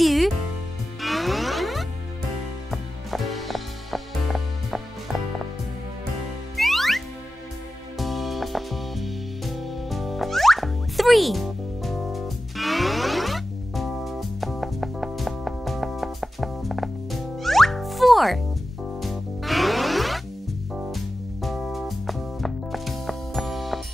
do.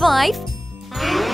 Five.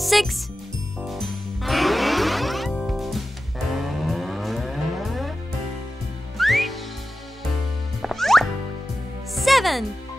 six, seven.